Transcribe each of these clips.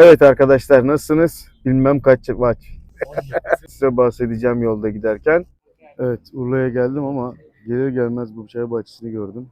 Evet arkadaşlar nasılsınız? Bilmem kaç maç. Size bahsedeceğim yolda giderken. Evet Urla'ya geldim ama gelir gelmez bu çay bahçesini gördüm.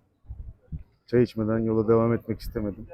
Çay içmeden yola devam etmek istemedim.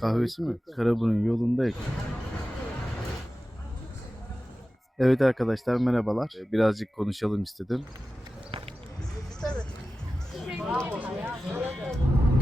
Kahvesi mi? Karaburun yolundayız. Evet arkadaşlar merhabalar. Ee, Birazcık konuşalım istedim.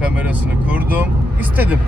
Kamerasını kurdum. istedim.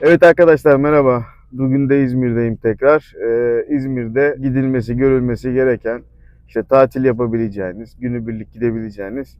Evet arkadaşlar merhaba. Bugün de İzmir'deyim tekrar. Ee, İzmir'de gidilmesi, görülmesi gereken, işte tatil yapabileceğiniz, günübirlik gidebileceğiniz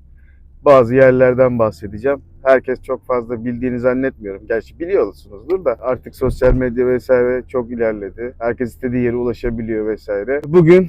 bazı yerlerden bahsedeceğim. Herkes çok fazla bildiğini zannetmiyorum. Gerçi biliyorsunuzdur da artık sosyal medya vesaire çok ilerledi. Herkes istediği yere ulaşabiliyor vesaire. Bugün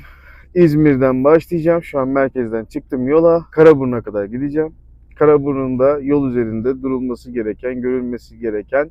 İzmir'den başlayacağım. Şu an merkezden çıktım yola. Karaburun'a kadar gideceğim. Karaburun'da yol üzerinde durulması gereken, görülmesi gereken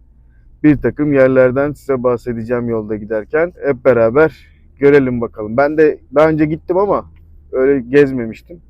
bir takım yerlerden size bahsedeceğim yolda giderken. Hep beraber görelim bakalım. Ben de daha önce gittim ama öyle gezmemiştim.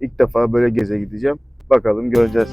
İlk defa böyle geze gideceğim. Bakalım göreceğiz.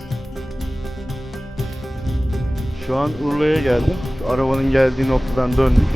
Şu an Urla'ya geldim. Şu arabanın geldiği noktadan döndük.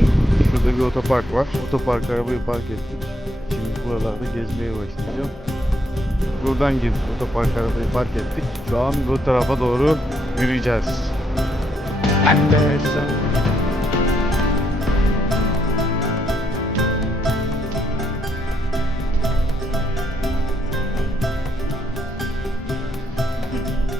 Şurada bir otopark var. Otoparka arabayı park ettik. Şimdi buralarda gezmeye başlayacağım. Buradan girdik. Otopark arabayı park ettik. Şu an bu tarafa doğru yürüyeceğiz. Üşüyorsun.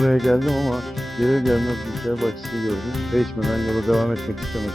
Buraya geldim ama gelir gelmez bilgisayar bahçesini gördüm. Ve içmeden yola devam etmek istemedim.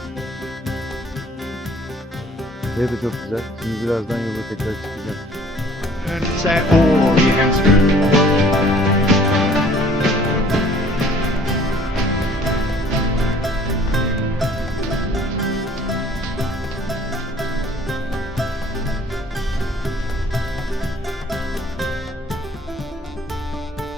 Şey de çok güzel. Şimdi birazdan yola tekrar çıkacağım.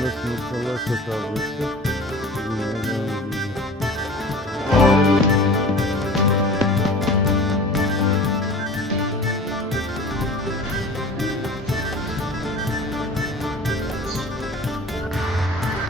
Yürümeye devam edeceğiz.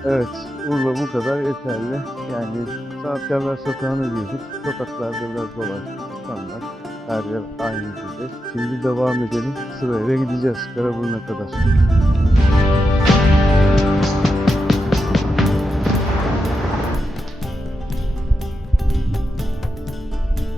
Evet, Urla bu kadar yeterli. Yani Sanatkarlar Sokağı'na girdik. Sokaklarda biraz dolaştık. Standart. Her yer aynı gibi. Şimdi devam edelim. Sırayla gideceğiz Karaburun'a kadar.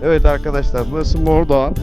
Evet arkadaşlar burası Mordoğan.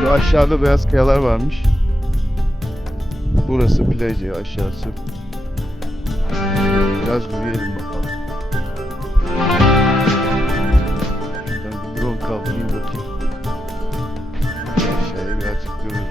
Şu aşağıda beyaz kayalar varmış. Burası plajı aşağısı. Biraz yürüyelim bakalım. Şuradan bir drone kaldırayım bakayım. Aşağıya birazcık görürüm.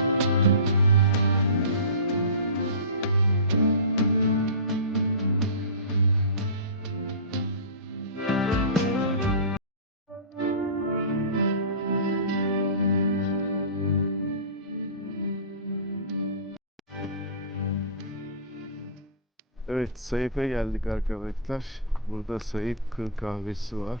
Evet, Sayıp'a geldik arkadaşlar. Burada Sayıp Kır kahvesi var.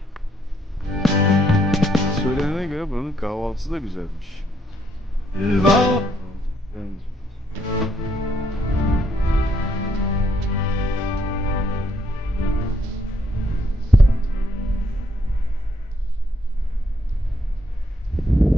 Söylenene göre buranın kahvaltısı da güzelmiş.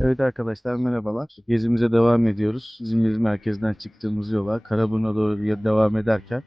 Evet arkadaşlar merhabalar. Gezimize devam ediyoruz. İzmir merkezden çıktığımız yola Karaburun'a doğru devam ederken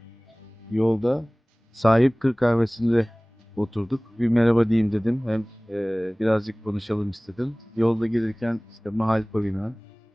yolda Sahip Kır Kahvesi'nde oturduk. Bir merhaba diyeyim dedim. Hem e, birazcık konuşalım istedim. Yolda gelirken işte Mahal Koyun'a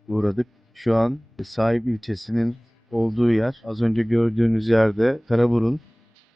uğradık. Şu an Sahip ilçesinin olduğu yer. Az önce gördüğünüz yerde Karaburun.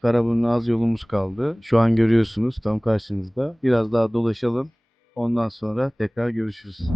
Karaburun'a az yolumuz kaldı. Şu an görüyorsunuz tam karşınızda. Biraz daha dolaşalım. Ondan sonra tekrar görüşürüz.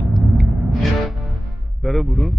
Karaburun,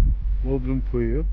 Bodrum koyu.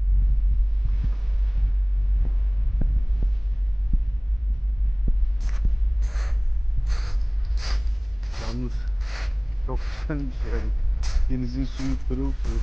Çok güzelmiş yani. Denizin suyu pırıl pırıl.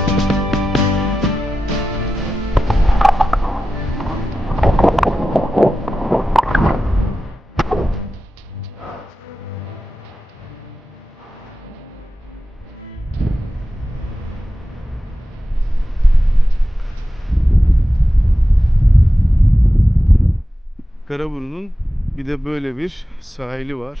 De böyle bir sahili var.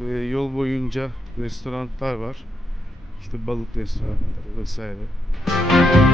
Ve yol boyunca restoranlar var. İşte balık restoranları vesaire.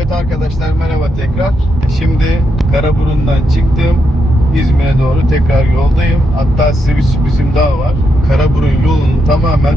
Evet arkadaşlar merhaba tekrar. Şimdi Karaburun'dan çıktım. İzmir'e doğru tekrar yoldayım. Hatta size bir sürprizim daha var. Karaburun yolunun tamamen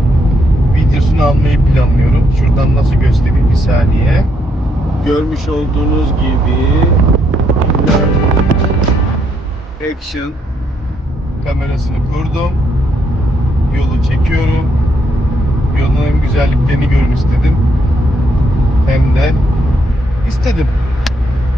videosunu almayı planlıyorum. Şuradan nasıl göstereyim bir saniye. Görmüş olduğunuz gibi action kamerasını kurdum. Yolu çekiyorum. Yolun güzelliklerini görün istedim.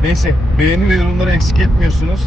Neyse beğeni ve yorumları eksik etmiyorsunuz.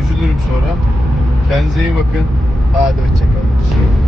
Üzülürüm sonra. Kendinize iyi bakın. Hadi hoşçakalın.